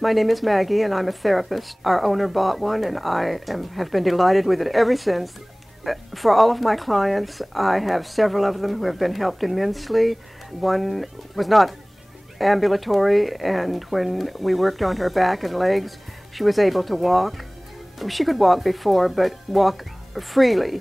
My name is Maggie and I'm a therapist. Our owner bought one and I am, have been delighted with it ever since. Uh, For all of my clients, I have several of them who have been helped immensely. One was not ambulatory and when we worked on her back and legs, she was able to walk. She could walk before, but walk freely.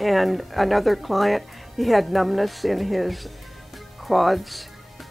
And another client, he had numbness in his quads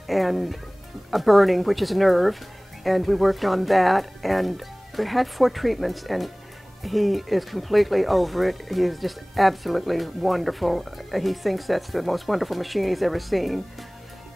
and a burning, which is a nerve, and we worked on that and we had four treatments and he is completely over it. He is just absolutely wonderful. He thinks that's the most wonderful machine he's ever seen.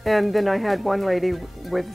And then I had one lady with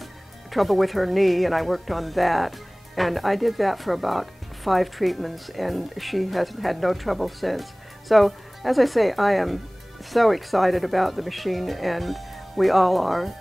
trouble with her knee and I worked on that. And I did that for about five treatments and she has had no trouble since. So as I say, I am so excited about the machine and we all are.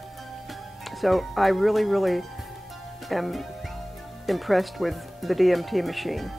So I really, really am impressed with the DMT machine.